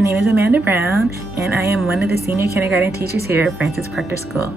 name is Amanda Brown, and I am one of the senior kindergarten teachers here at Francis Parker School.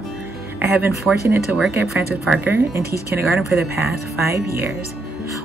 I have been fortunate to work at Francis Parker and teach kindergarten for the past five years.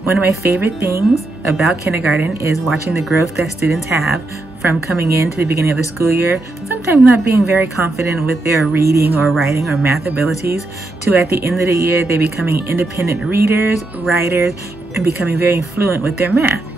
One of my favorite things about kindergarten is watching the growth that students have from coming in to the beginning of the school year, sometimes not being very confident with their reading or writing or math abilities, to at the end of the year, they becoming independent readers, writers, and becoming very fluent with their math.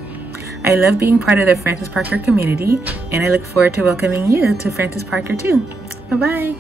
I love being part of the Francis Parker community, and I look forward to welcoming you to Francis Parker too. Bye bye.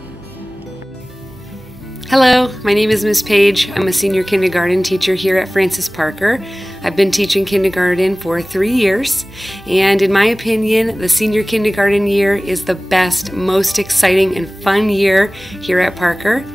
Hello, my name is Miss Page. I'm a senior kindergarten teacher here at Francis Parker. I've been teaching kindergarten for three years, and in my opinion, the senior kindergarten year is the best, most exciting, and fun year here at Parker.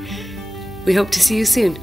We hope to see you soon.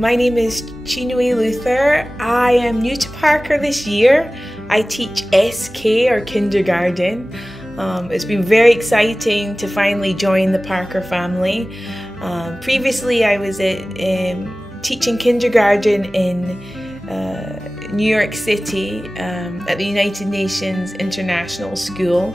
My name is Chinwe Luther. I am new to Parker this year. I teach SK or kindergarten. Um, it's been very exciting to finally join the Parker family. Um, previously, I was at, um, teaching kindergarten in uh, New York City um, at the United Nations International School,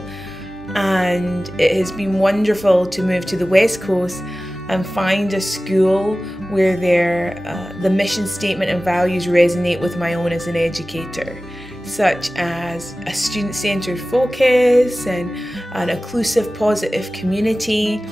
and it has been wonderful to move to the West Coast and find a school where their uh, the mission statement and values resonate with my own as an educator such as a student centered focus and an inclusive, positive community.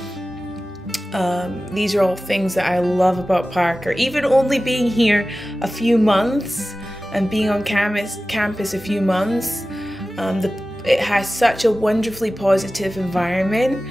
Um, these are all things that I love about Parker. Even only being here a few months and being on campus, campus a few months, um, the, it has such a wonderfully positive environment.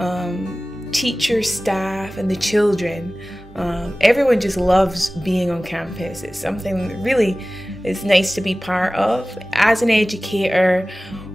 Um, teachers, staff, and the children. Um, everyone just loves being on campus. It's something really is nice to be part of. As an educator,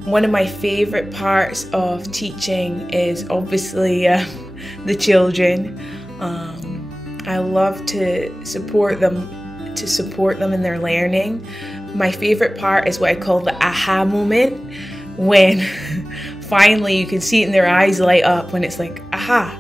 one of my favorite parts of teaching is obviously uh, the children. Um, I love to support them to support them in their learning. My favorite part is what I call the aha moment when finally you can see it in their eyes light up when it's like, aha,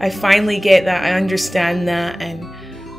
I finally get that, I understand that, and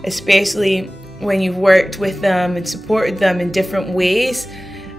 especially when you've worked with them and supported them in different ways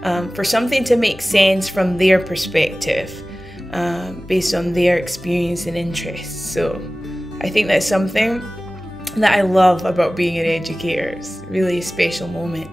um, for something to make sense from their perspective um, based on their experience and interests. So I think that's something that I love about being an educator. It's really a special moment.